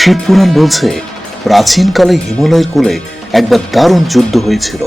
শিবপুরাণ বলছে প্রাচীনকালে হিমালয়ের কোলে একবার দারুণ যুদ্ধ হয়েছিল।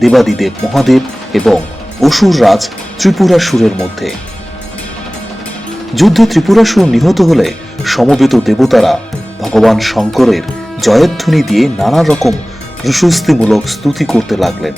দেবাদিদেব মহাদেব এবং অসুররাজ ত্রিপুরাসুরের মধ্যে। যুদ্ধে ত্রিপুরাসুর নিহত হলে সমবেত দেবতারা ভগবান শঙ্করের জয়ধ্বনি দিয়ে নানা রকম প্রশস্তিমূলক স্তুতি করতে লাগলেন।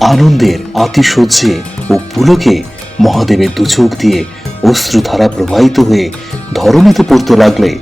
আনন্দের আতিশয্যে ও পুলকে মহাদেবের দুচোখ দিয়ে অশ্রুধারা প্রবাহিত হয়ে ধরণীতে পড়তে লাগলে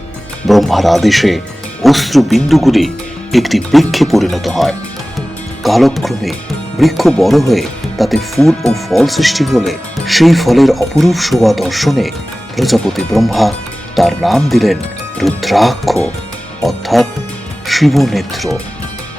ব্রহ্মার আদেশে অশ্রু বিন্দুগুলি একটি বৃক্ষে পরিণত হয়। কালক্রমে বৃক্ষ বড় হয়ে তাতে ফুল ও ফল সৃষ্টি হলে সেই ফলের অপরূপ শোভা দর্শনে প্রজাপতি ব্রহ্মা তার নাম দিলেন রুদ্রাক্ষ, অর্থাৎ শিবনেত্র।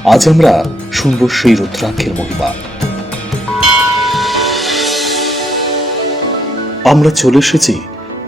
আজ আমরা শুনব সেই রুদ্রাক্ষের মহিমা। আমরা চলে এসেছি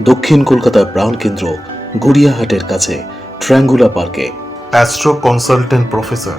দক্ষিণ কলকাতার প্রাণকেন্দ্র গড়িয়াহাটের কাছে ট্রাঙ্গুলা পার্কে। Astro consultant professor.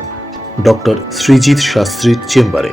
Doctor Srijit শাস্ত্রীর চেম্বারে।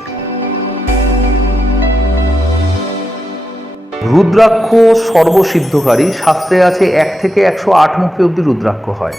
রুদ্রাক্ষ সর্বসিদ্ধকারী শাস্ত্রে আছে এক থেকে একশো আট মুখী অব্দি রুদ্রাক্ষ হয়।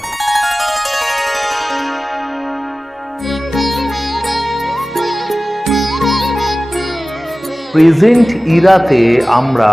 প্রেজেন্ট ইরাতে আমরা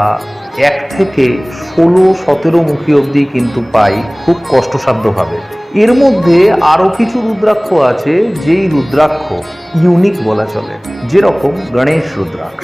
এক থেকে ষোলো, সতেরো মুখী অবধি কিন্তু পাই খুব কষ্টসাধ্যভাবে। এর মধ্যে আরও কিছু রুদ্রাক্ষ আছে, যেই রুদ্রাক্ষ ইউনিক বলা চলে, যেরকম গণেশ রুদ্রাক্ষ।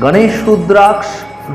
গণেশ রুদ্রাক্ষ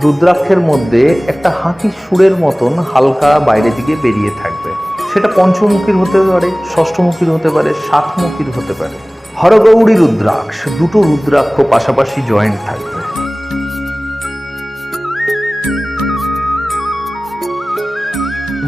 রুদ্রাক্ষের মধ্যে একটা হাতির সুরের মতন হালকা বাইরের দিকে বেরিয়ে থাকবে। সেটা পঞ্চমুখীর হতে পারে, ষষ্ঠমুখীর হতে পারে, সাতমুখীর হতে পারে। হরগৌরী রুদ্রাক্ষ, দুটো রুদ্রাক্ষ পাশাপাশি জয়েন্ট থাকবে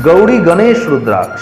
গৌরী গণেশ রুদ্রাক্ষ।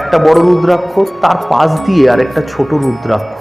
একটা বড় রুদ্রাক্ষ তার পাশ দিয়ে আর একটা ছোট রুদ্রাক্ষ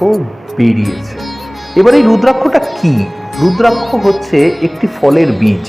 বেরিয়েছে। এবার এই রুদ্রাক্ষটা কি? রুদ্রাক্ষ হচ্ছে একটি ফলের বীজ।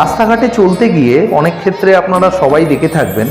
রাস্তাঘাটে চলতে গিয়ে অনেক ক্ষেত্রে আপনারা সবাই দেখে থাকবেন,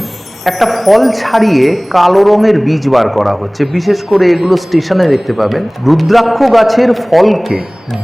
একটা ফল ছাড়িয়ে কালো রঙের বীজ বার করা হচ্ছে। বিশেষ করে এগুলো স্টেশনে দেখতে পাবেন। রুদ্রাক্ষ গাছের ফলকে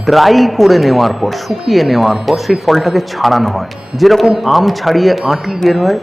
ড্রাই করে নেওয়ার পর, শুকিয়ে নেওয়ার পর সেই ফলটাকে ছাড়ানো হয়। যেরকম আম ছাড়িয়ে আঁটি বের হয়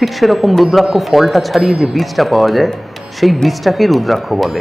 ঠিক সেরকম রুদ্রাক্ষ ফলটা ছাড়িয়ে যে বীজটা পাওয়া যায়, সেই বীজটাকেই রুদ্রাক্ষ বলে।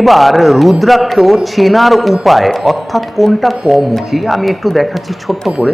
এবার রুদ্রাক্ষ চেনার উপায়, অর্থাৎ কোনটা কমুখী, আমি একটু দেখাচ্ছি ছোট্ট করে।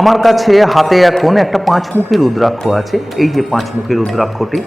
আমার কাছে হাতে এখন একটা পাঁচমুখী রুদ্রাক্ষ আছে, এই যে পাঁচমুখী রুদ্রাক্ষটি।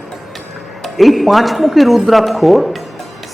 এই পাঁচমুখী রুদ্রাক্ষ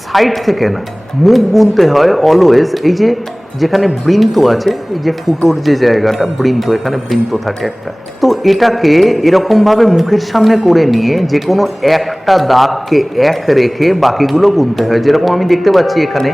সাইড থেকে না, মুখ গুনতে হয় অলওয়েজ, এই যে যেখানে বৃন্ত আছে, এই যে ফুটোর যে জায়গাটা, বৃন্ত, এখানে বৃন্ত থাকে একটা। তো এটাকে এরকমভাবে মুখের সামনে করে নিয়ে যে কোনো একটা দাগকে এক রেখে বাকিগুলো গুনতে হয়। যেরকম আমি দেখতে পাচ্ছি এখানে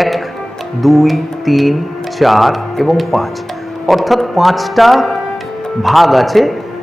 এক, দুই, তিন, চার এবং পাঁচ। অর্থাৎ পাঁচটা ভাগ আছে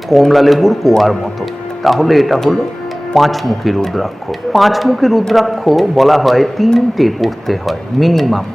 কমলা লেবুর কোয়ার মতো। তাহলে এটা হলো পাঁচমুখী রুদ্রাক্ষ। পাঁচমুখী রুদ্রাক্ষ বলা হয় তিনটে পড়তে হয়, মিনিমাম।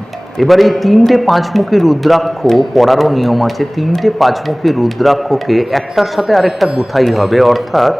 এবার এই তিনটে পাঁচমুখী রুদ্রাক্ষ পড়ারও নিয়ম আছে। তিনটে পাঁচমুখী রুদ্রাক্ষকে একটার সাথে আরেকটা গুথাই হবে, অর্থাৎ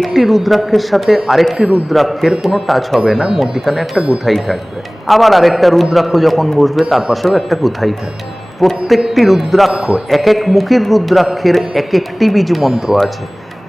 একটি রুদ্রাক্ষের সাথে আরেকটি রুদ্রাক্ষের কোনো টাচ হবে না, মধ্যিখানে একটা গুথাই থাকবে। আবার আরেকটা রুদ্রাক্ষ যখন বসবে, তার পাশেও একটা গুথাই থাকবে। প্রত্যেকটি রুদ্রাক্ষ এক এক মুখীর রুদ্রাক্ষের এক একটি বীজ মন্ত্র আছে।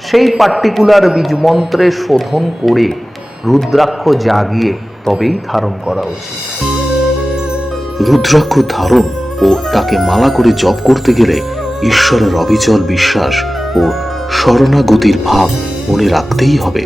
সেই পার্টিকুলার বীজ মন্ত্রে শোধন করে রুদ্রাক্ষ জাগিয়ে তবেই ধারণ করা উচিত। রুদ্রাক্ষ ধারণ ও তাকে মালা করে জপ করতে গেলে ঈশ্বরের অবিচল বিশ্বাস ও শরণাগতির ভাব মনে রাখতেই হবে।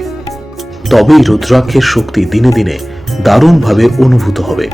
তবেই রুদ্রাক্ষের শক্তি দিনে দিনে দারুণভাবে অনুভূত হবে।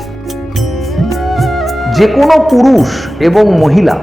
যে কোনো পুরুষ এবং মহিলা,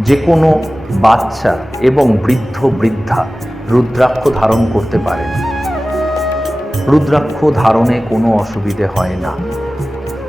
যে কোনো বাচ্চা এবং বৃদ্ধ বৃদ্ধা রুদ্রাক্ষ ধারণ করতে পারেন রুদ্রাক্ষ ধারণে কোনো অসুবিধে হয় না,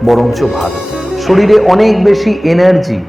বরঞ্চ ভালো। শরীরে অনেক বেশি এনার্জি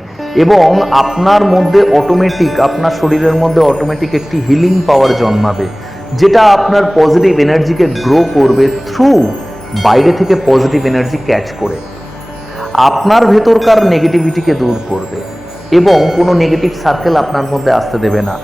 এবং আপনার মধ্যে অটোমেটিক আপনার শরীরের মধ্যে অটোমেটিক একটি হিলিং পাওয়ার জন্মাবে, যেটা আপনার পজিটিভ এনার্জিকে গ্রো করবে থ্রু বাইরে থেকে পজিটিভ এনার্জি ক্যাচ করে। আপনার ভেতরকার নেগেটিভিটিকে দূর করবে এবং কোনো নেগেটিভ সার্কেল আপনার মধ্যে আসতে দেবে না।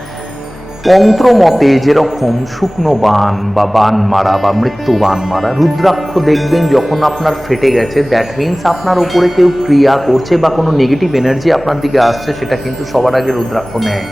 তন্ত্র মতে যেরকম শুকনো বান বা বান মারা বা মৃত্যু বান মারা, রুদ্রাক্ষ দেখবেন যখন আপনার ফেটে গেছে দ্যাট মিন্স আপনার উপরে কেউ ক্রিয়া করছে বা কোনো নেগেটিভ এনার্জি আপনার দিকে আসছে, সেটা কিন্তু সবার আগে রুদ্রাক্ষ নেয়।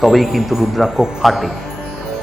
তবেই কিন্তু রুদ্রাক্ষ ফাটে।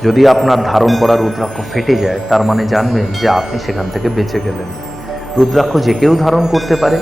যদি আপনার ধারণ করা রুদ্রাক্ষ ফেটে যায়, তার মানে জানবেন যে আপনি সেখান থেকে বেঁচে গেলেন। রুদ্রাক্ষ যে কেউ ধারণ করতে পারে।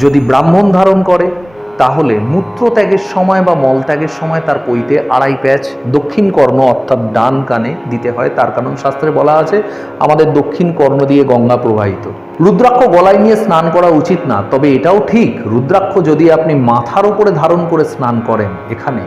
যদি ব্রাহ্মণ ধারণ করে তাহলে মূত্র ত্যাগের সময় বা মল ত্যাগের সময় তার পইতে আড়াই প্যাচ দক্ষিণ কর্ণ অর্থাৎ ডান কানে দিতে হয়। তার কারণ শাস্ত্রে বলা আছে, আমাদের দক্ষিণ কর্ণ দিয়ে গঙ্গা প্রবাহিত। রুদ্রাক্ষ গলায় নিয়ে স্নান করা উচিত না, তবে এটাও ঠিক। রুদ্রাক্ষ যদি আপনি মাথার উপরে ধারণ করে স্নান করেন এখানে,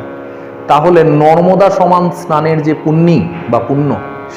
তাহলে নর্মদা সমান স্নানের যে পুণ্যি বা পুণ্য,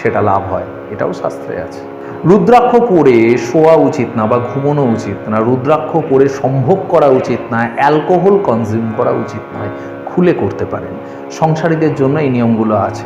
সেটা লাভ হয়। এটাও শাস্ত্রে আছে। রুদ্রাক্ষ পরে শোয়া উচিত না বা ঘুমানো উচিত না, রুদ্রাক্ষ পরে সম্ভব করা উচিত না, অ্যালকোহল কনজিউম করা উচিত নয়, খুলে করতে পারেন। সংসারীদের জন্য এই নিয়মগুলো আছে।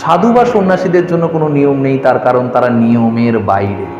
সাধু বা সন্ন্যাসীদের জন্য কোনো নিয়ম নেই, তার কারণ তারা নিয়মের বাইরে।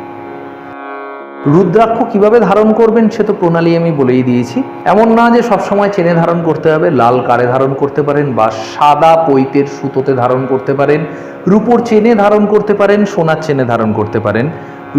রুদ্রাক্ষ কীভাবে ধারণ করবেন সে তো প্রণালী আমি বলেই দিয়েছি। এমন না যে সবসময় চেনে ধারণ করতে হবে, লাল কারে ধারণ করতে পারেন বা সাদা পৈতের সুতোতে ধারণ করতে পারেন, রূপোর চেনে ধারণ করতে পারেন, সোনার চেনে ধারণ করতে পারেন।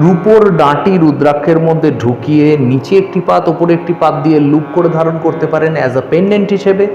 রূপোর ডাঁটি রুদ্রাক্ষের মধ্যে ঢুকিয়ে নিচে একটি পাত, ওপরে একটি পাত দিয়ে লুপ করে ধারণ করতে পারেন অ্যাজ আ পেন্ডেন্ট হিসেবে।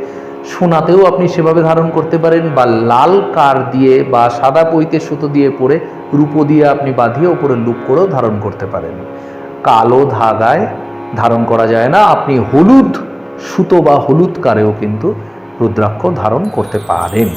সোনাতেও আপনি সেভাবে ধারণ করতে পারেন বা লাল কার দিয়ে বা সাদা পৈতের সুতো দিয়ে পরে রূপো দিয়ে আপনি বাঁধিয়ে ওপরে লুপ করেও ধারণ করতে পারেন। কালো ধাগায় ধারণ করা যায় না। আপনি হলুদ সুতো বা হলুদ কারেও কিন্তু রুদ্রাক্ষ ধারণ করতে পারেন।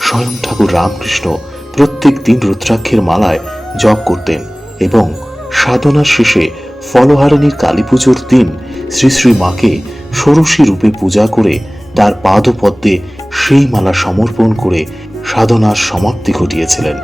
স্বয়ং ঠাকুর রামকৃষ্ণ প্রত্যেক দিন রুদ্রাক্ষের মালায় জপ করতেন এবং সাধনার শেষে ফলহারিণীর কালী পুজোর দিন শ্রী শ্রী মাকে ষোড়শী রূপে পূজা করে তার পাদপদ্মে সেই মালা সমর্পণ করে সাধনার সমাপ্তি ঘটিয়েছিলেন।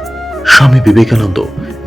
স্বামী বিবেকানন্দ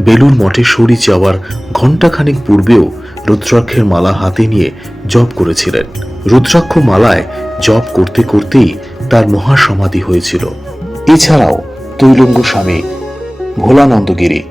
বেলুর মঠে সরি যাওয়ার ঘণ্টাখানেক পূর্বেও রুদ্রাক্ষের মালা হাতে নিয়ে জপ করেছিলেন। রুদ্রাক্ষ মালায় জপ করতে করতেই তার মহাসমাধি হয়েছিল। এছাড়াও তৈলঙ্গ স্বামী ভোলানন্দগিরি,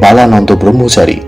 বালানন্দ ব্রহ্মচারী,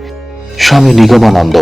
স্বামী নিগমানন্দ,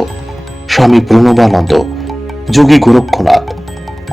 স্বামী প্রণবানন্দ, যোগী গোরক্ষনাথ,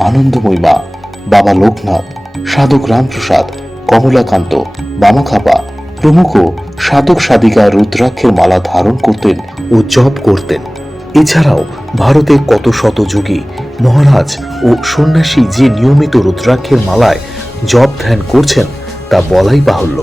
আনন্দময়ী মা, বাবা লোকনাথ, সাধক রামপ্রসাদ, কমলাকান্ত, বামাখাপা প্রমুখ সাধক সাধিকা রুদ্রাক্ষের মালা ধারণ করতেন ও জপ করতেন। এছাড়াও ভারতে কত শত যোগী, মহারাজ ও সন্ন্যাসী যে নিয়মিত রুদ্রাক্ষের মালায় জপ ধ্যান করছেন, তা বলাই বাহুল্য।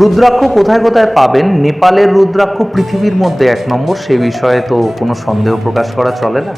রুদ্রাক্ষ কোথায় কোথায় পাবেন? নেপালের রুদ্রাক্ষ পৃথিবীর মধ্যে এক নম্বর, সে বিষয়ে তো কোনো সন্দেহ প্রকাশ করা চলে না।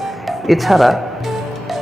এছাড়া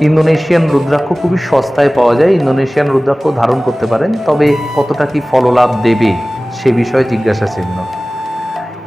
ইন্দোনেশিয়ান রুদ্রাক্ষ খুবই সস্তায় পাওয়া যায়। ইন্দোনেশিয়ান রুদ্রাক্ষ ধারণ করতে পারেন, তবে কতটা কি ফললাভ দেবে? সে বিষয়ে জিজ্ঞাসা চিহ্ন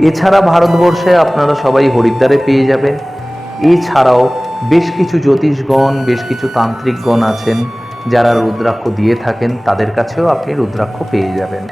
এছাড়া ভারতবর্ষে আপনারা সবাই হরিদ্বারে পেয়ে যাবেন। এছাড়াও বেশ কিছু জ্যোতিষগণ, বেশ কিছু তান্ত্রিকগণ আছেন যারা রুদ্রাক্ষ দিয়ে থাকেন, তাদের কাছেও আপনি রুদ্রাক্ষ পেয়ে যাবেন।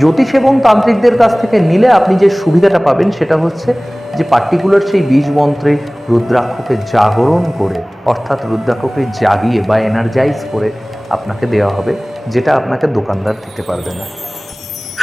জ্যোতিষ এবং তান্ত্রিকদের কাছ থেকে নিলে আপনি যে সুবিধাটা পাবেন সেটা হচ্ছে যে পার্টিকুলার সেই বীজ মন্ত্রে রুদ্রাক্ষকে জাগরণ করে, অর্থাৎ রুদ্রাক্ষকে জাগিয়ে বা এনার্জাইজ করে আপনাকে দেওয়া হবে, যেটা আপনাকে দোকানদার দিতে পারবে না।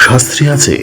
শাস্ত্রে আছে,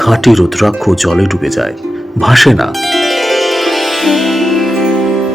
খাঁটি রুদ্রাক্ষ জলে ডুবে যায়, ভাসে না।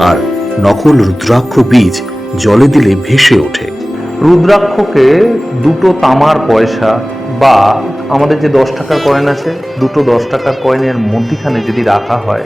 আর নকল রুদ্রাক্ষ বীজ জলে দিলে ভেসে ওঠে। রুদ্রাক্ষকে দুটো তামার পয়সা বা আমাদের যে দশ টাকার কয়েন আছে, দুটো দশ টাকার কয়েনের মধ্যিখানে যদি রাখা হয়,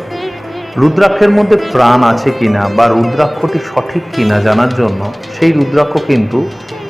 রুদ্রাক্ষের মধ্যে প্রাণ আছে কিনা বা রুদ্রাক্ষটি সঠিক কিনা জানার জন্য, সেই রুদ্রাক্ষ কিন্তু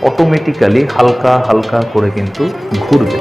অটোমেটিক্যালি হালকা হালকা করে কিন্তু ঘুরবে।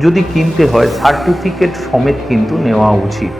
যদি কিনতে হয় সার্টিফিকেট সমেত কিন্তু নেওয়া উচিত।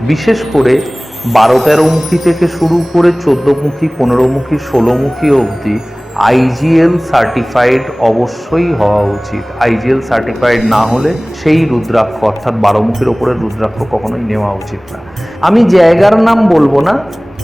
বিশেষ করে বারো তেরো তেরোমুখী থেকে শুরু করে চোদ্দোমুখী, পনেরোমুখী, ষোলোমুখী অবধি আইজিএল সার্টিফাইড অবশ্যই হওয়া উচিত। আইজিএল সার্টিফাইড না হলে সেই রুদ্রাক্ষ, অর্থাৎ বারো বারোমুখীর ওপরে রুদ্রাক্ষ কখনোই নেওয়া উচিত না। আমি জায়গার নাম বলব না,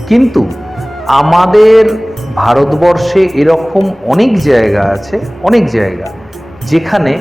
কিন্তু আমাদের ভারতবর্ষে এরকম অনেক জায়গা আছে, অনেক জায়গা যেখানে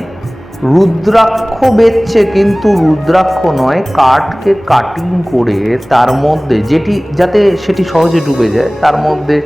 রুদ্রাক্ষ বেচছে কিন্তু রুদ্রাক্ষ নয়, কাঠকে কাটিং করে তার মধ্যে যেটি, যাতে সেটি সহজে ডুবে যায়, তার মধ্যে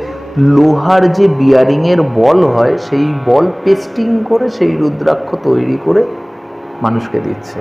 লোহার যে বিয়ারিংয়ের বল হয়, সেই বল পেস্টিং করে সেই রুদ্রাক্ষ তৈরি করে মানুষকে দিচ্ছে।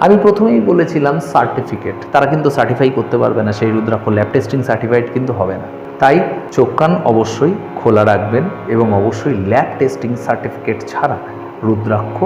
আমি প্রথমেই বলেছিলাম সার্টিফিকেট তারা কিন্তু সার্টিফাই করতে পারবে না, সেই রুদ্রাক্ষ ল্যাব টেস্টিং সার্টিফাইড কিন্তু হবে না। তাই চোখ কান অবশ্যই খোলা রাখবেন এবং অবশ্যই ল্যাব টেস্টিং সার্টিফিকেট ছাড়া রুদ্রাক্ষ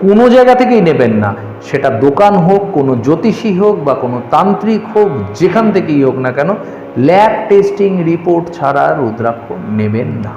কোনো জায়গা থেকেই নেবেন না। সেটা দোকান হোক, কোনো জ্যোতিষী হোক বা কোনো তান্ত্রিক হোক, যেখান থেকেই হোক না কেন ল্যাব টেস্টিং রিপোর্ট ছাড়া রুদ্রাক্ষ নেবেন না।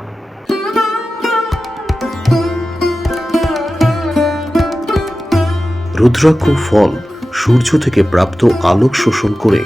রুদ্রাক্ষ ফল সূর্য থেকে প্রাপ্ত আলোক শোষণ করে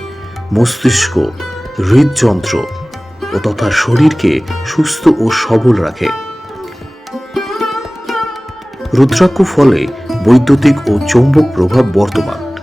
মস্তিষ্ক, হৃদযন্ত্র ও তথা শরীরকে সুস্থ ও সবল রাখে। রুদ্রাক্ষ ফলে বৈদ্যুতিক ও চৌম্বক প্রভাব বর্তমান।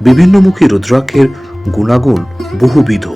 বিভিন্নমুখী রুদ্রাক্ষের গুণাগুণ বহুবিধ।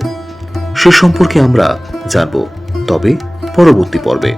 সে সম্পর্কে আমরা জানব, তবে পরবর্তী পর্বে।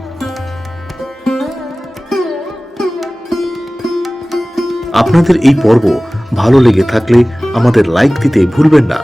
আপনাদের এই পর্ব ভালো লেগে থাকলে আমাদের লাইক দিতে ভুলবেন না।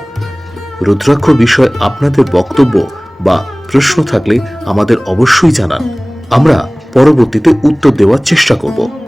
রুদ্রাক্ষ বিষয়ে আপনাদের বক্তব্য বা প্রশ্ন থাকলে আমাদের অবশ্যই জানান। আমরা পরবর্তীতে উত্তর দেওয়ার চেষ্টা করব।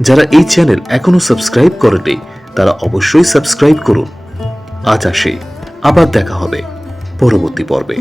যারা এই চ্যানেল এখনও সাবস্ক্রাইব করেনি তারা অবশ্যই সাবস্ক্রাইব করুন। আজ আসে, আবার দেখা হবে পরবর্তী পর্বে।